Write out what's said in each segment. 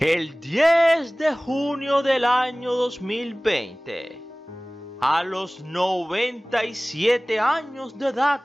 El 10 de junio del año 2020, a los 97 años de edad,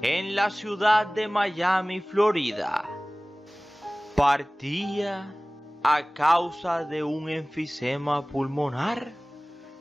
en la ciudad de Miami, Florida, partía a causa de un enfisema pulmonar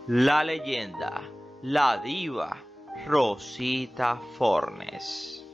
la leyenda, la diva Rosita Fornes.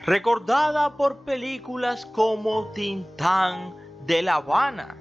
Recordada por películas como Tintán, de La Habana.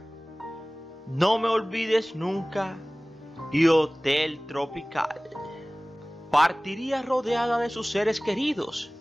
No me olvides nunca y Hotel Tropical. Partiría rodeada de sus seres queridos,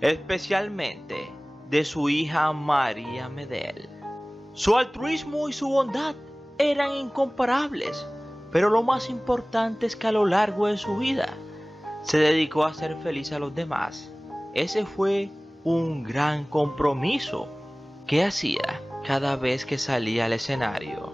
especialmente de su hija María Medel. Su altruismo y su bondad eran incomparables, pero lo más importante es que a lo largo de su vida se dedicó a ser feliz a los demás. Ese fue un gran compromiso que hacía cada vez que salía al escenario.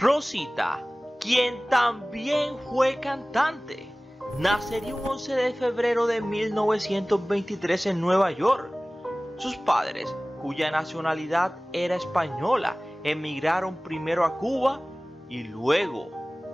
Rosita, quien también fue cantante, nacería un 11 de febrero de 1923 en Nueva York. Sus padres, cuya nacionalidad era española, emigraron primero a Cuba y luego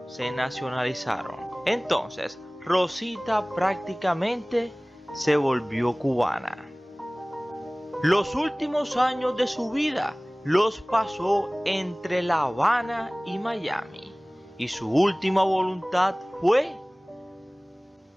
se nacionalizaron. Entonces, Rosita prácticamente se volvió cubana. Los últimos años de su vida los pasó entre La Habana y Miami y su última voluntad fue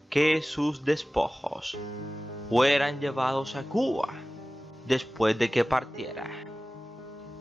que sus despojos fueran llevados a Cuba después de que partiera.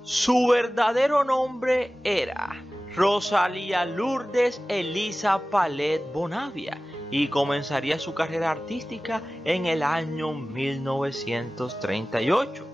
Su verdadero nombre era Rosalía Lourdes Elisa Palet Bonavia y comenzaría su carrera artística en el año 1938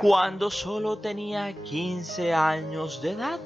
cuando solo tenía 15 años de edad.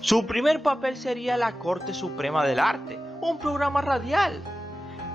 Su primer papel sería La Corte Suprema del Arte, un programa radial.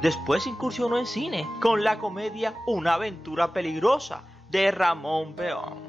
Después incursionó en cine con la comedia Una aventura peligrosa de Ramón Peón,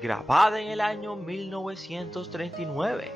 grabada en el año 1939.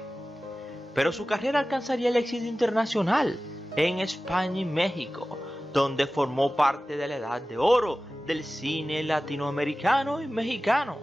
Pero su carrera alcanzaría el éxito internacional en España y México, donde formó parte de la Edad de Oro del cine latinoamericano y mexicano.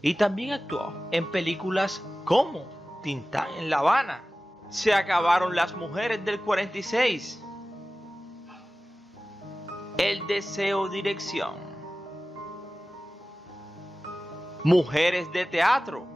Y también actuó en películas como Tintán en La Habana, Se acabaron las mujeres del 46, El deseo dirección, Mujeres de teatro,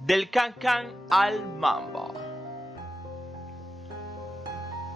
Del Cancán al Mambo,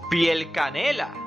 Piel Canela,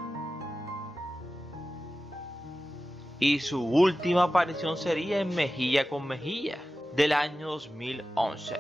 y su última aparición sería en Mejilla con Mejilla del año 2011.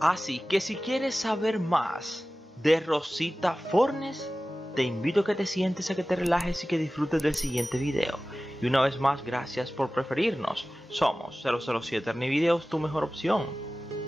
Así que si quieres saber más de Rosita Fornes, te invito a que te sientes, a que te relajes y que disfrutes del siguiente video. Y una vez más, gracias por preferirnos. Somos 007 Videos, tu mejor opción.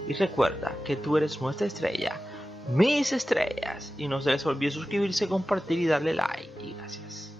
Y recuerda que tú eres nuestra estrella, mis estrellas. Y no se les olvide suscribirse, compartir y darle like. Y gracias.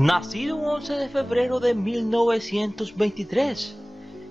Nacido un 11 de febrero de 1923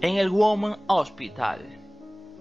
en el Woman Hospital,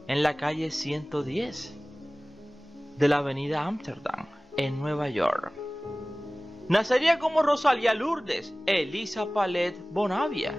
en la calle 110 de la avenida Amsterdam, en Nueva York. Nacería como Rosalía Lourdes Elisa Palet Bonavia.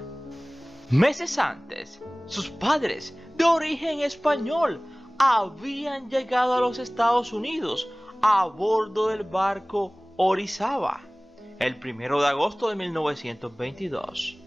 Meses antes, sus padres, de origen español, habían llegado a los Estados Unidos a bordo del barco Orizaba el primero de agosto de 1922,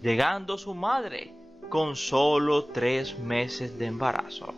llegando su madre con solo tres meses de embarazo.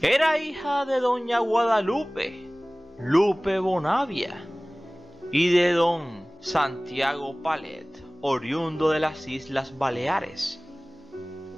Era hija de doña Guadalupe, Lupe Bonavia, y de don Santiago Palet, oriundo de las Islas Baleares.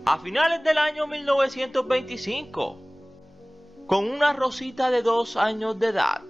A finales del año 1925, con una Rosita de dos años de edad,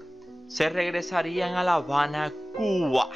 se regresarían a La Habana, Cuba.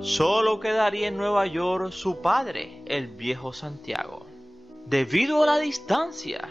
Solo quedaría en Nueva York su padre, el viejo Santiago. Debido a la distancia,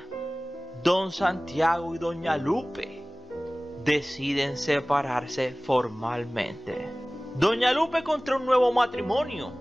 don Santiago y doña Lupe deciden separarse formalmente. Doña Lupe contrae un nuevo matrimonio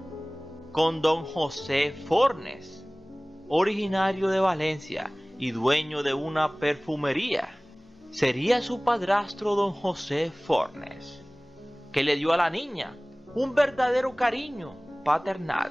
con don José Fornes, originario de Valencia, y dueño de una perfumería. Sería su padrastro don José Fornes, que le dio a la niña un verdadero cariño paternal.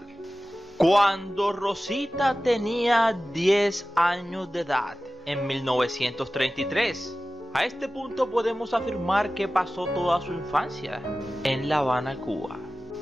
Cuando Rosita tenía 10 años de edad, en 1933, a este punto podemos afirmar que pasó toda su infancia en La Habana, Cuba.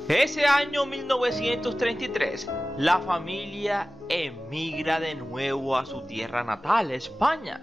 Ese año 1933, la familia emigra de nuevo a su tierra natal, España,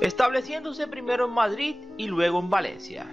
estableciéndose primero en Madrid y luego en Valencia.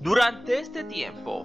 Durante este tiempo,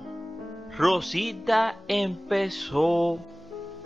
Rosita empezó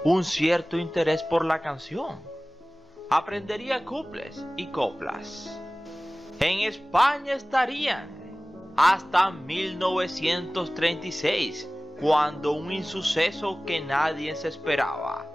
un cierto interés por la canción. Aprendería cuples y coplas. En España estarían hasta 1936 cuando un insuceso que nadie se esperaba,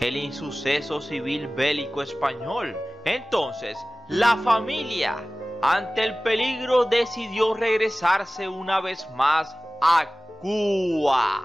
el insuceso civil bélico español. Entonces, la familia, ante el peligro, decidió regresarse una vez más a Cuba.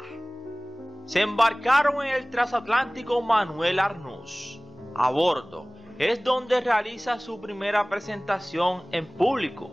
Se embarcaron en el transatlántico Manuel Arnús. A bordo es donde realiza su primera presentación en público.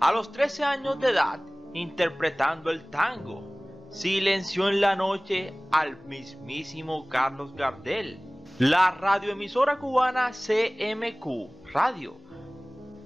A los 13 años de edad, interpretando el tango, silenció en la noche al mismísimo Carlos Gardel. La radioemisora cubana CMQ Radio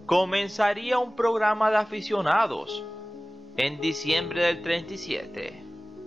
comenzaría un programa de aficionados en diciembre del 37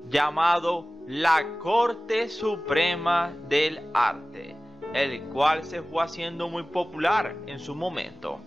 llamado La Corte Suprema del Arte, el cual se fue haciendo muy popular en su momento.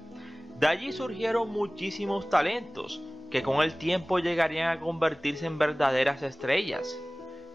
De allí surgieron muchísimos talentos que con el tiempo llegarían a convertirse en verdaderas estrellas.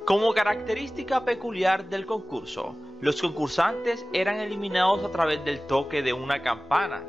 Como característica peculiar del concurso, los concursantes eran eliminados a través del toque de una campana.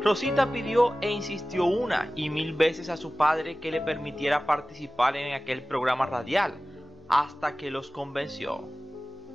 Rosita pidió e insistió una y mil veces a su padre que le permitiera participar en aquel programa radial, hasta que los convenció.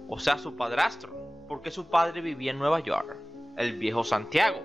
O sea, su padrastro, porque su padre vivía en Nueva York, el viejo Santiago.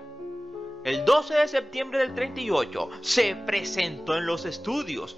El 12 de septiembre del 38 se presentó en los estudios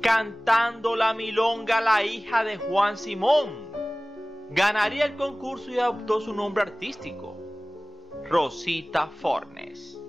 cantando la milonga la hija de Juan Simón. Ganaría el concurso y adoptó su nombre artístico, Rosita Fornes.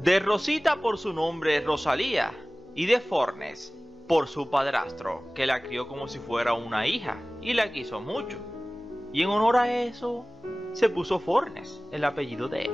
De Rosita por su nombre Rosalía y de Fornes por su padrastro, que la crió como si fuera una hija y la quiso mucho. Y en honor a eso se puso Fornes, el apellido de él.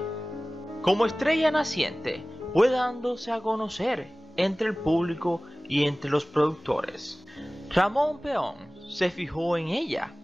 Como estrella naciente, fue dándose a conocer entre el público y entre los productores. Ramón Peón se fijó en ella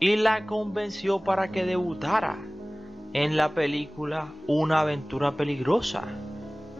y la convenció para que debutara en la película Una aventura peligrosa,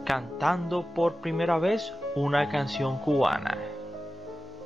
cantando por primera vez una canción cubana.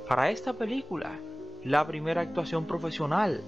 Para esta película, la primera actuación profesional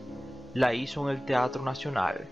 la hizo en el Teatro Nacional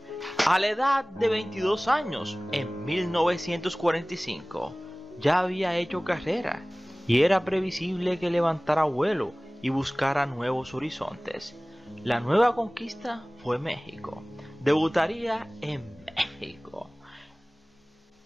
a la edad de 22 años, en 1945, ya había hecho carrera y era previsible que levantara vuelo y buscara nuevos horizontes. La nueva conquista fue México. Debutaría en México.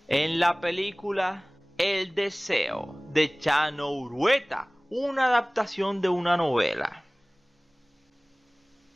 En la película El Deseo de Chano Urueta, una adaptación de una novela.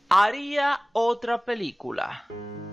Haría otra película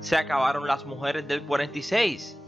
se acabaron las mujeres del 46,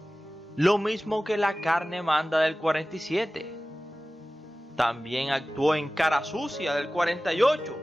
lo mismo que la carne manda del 47. También actuó en Cara Sucia del 48,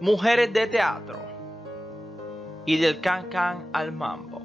Mujeres de Teatro y del Can Can al Mambo.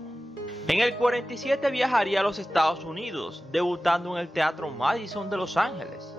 En el 47 viajaría a los Estados Unidos, debutando en el Teatro Madison de Los Ángeles.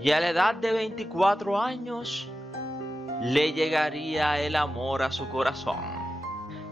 Y a la edad de 24 años, le llegaría el amor a su corazón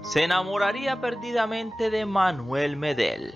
se enamoraría perdidamente de Manuel Medel.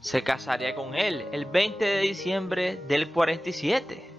Se casaría con él el 20 de diciembre del 47.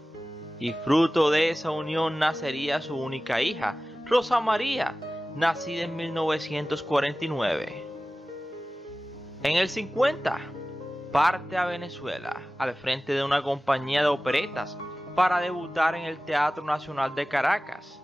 Y fruto de esa unión nacería su única hija, Rosa María, nacida en 1949. En el 50, parte a Venezuela al frente de una compañía de operetas para debutar en el Teatro Nacional de Caracas.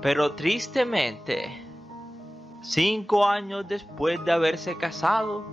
Pero tristemente, Cinco años después de haberse casado,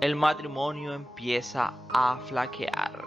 el matrimonio empieza a flaquear.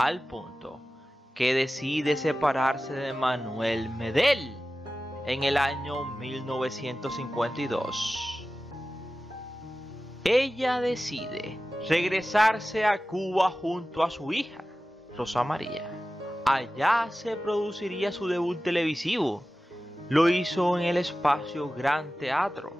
Al punto que decide separarse de Manuel Medel en el año 1952. ella decide regresarse a Cuba junto a su hija, Rosa María. Allá se produciría su debut televisivo. Lo hizo en el espacio Gran Teatro,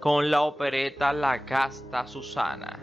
con la opereta La Casta Susana.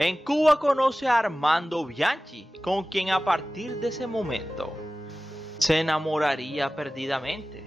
En Cuba conoce a Armando Bianchi, con quien a partir de ese momento se enamoraría perdidamente.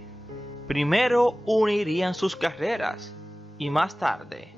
Primero unirían sus carreras y más tarde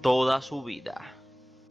toda su vida.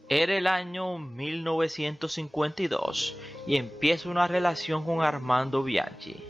Era el año 1952 y empieza una relación con Armando Bianchi.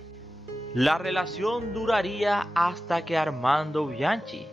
La relación duraría hasta que Armando Bianchi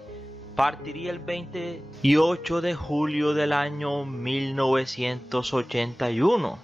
partiría el 28 de julio del año 1981.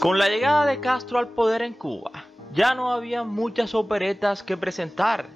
Con la llegada de Castro al poder en Cuba, ya no había muchas operetas que presentar,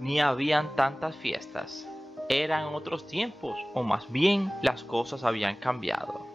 ni habían tantas fiestas. Eran otros tiempos, o más bien las cosas habían cambiado.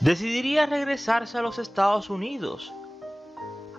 Decidiría regresarse a los Estados Unidos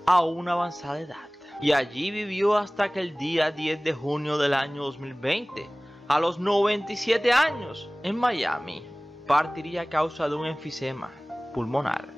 a una avanzada edad. Y allí vivió hasta que el día 10 de junio del año 2020, a los 97 años, en Miami, partiría a causa de un enfisema pulmonar.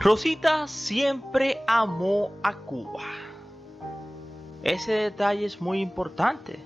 Rosita siempre amó a Cuba. Ese detalle es muy importante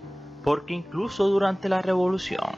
porque incluso durante la revolución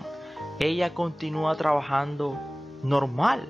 ella continúa trabajando normal.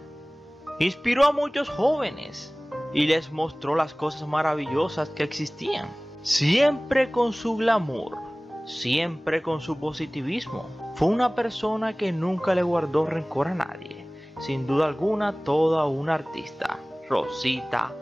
Inspiró a muchos jóvenes y les mostró las cosas maravillosas que existían. Siempre con su glamour, siempre con su positivismo. Fue una persona que nunca le guardó rencor a nadie. Sin duda alguna, toda una artista. Rosita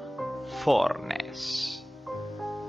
Fornes.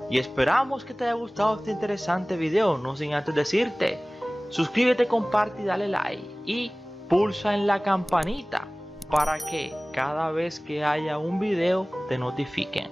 Y esperamos que te haya gustado este interesante video, no sin antes decirte, suscríbete, comparte y dale like y pulsa en la campanita para que cada vez que haya un video te notifiquen.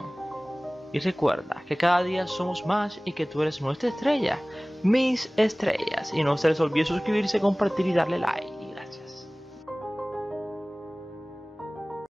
Y recuerda que cada día somos más y que tú eres nuestra estrella, mis estrellas. Y no se les olvide suscribirse, compartir y darle like.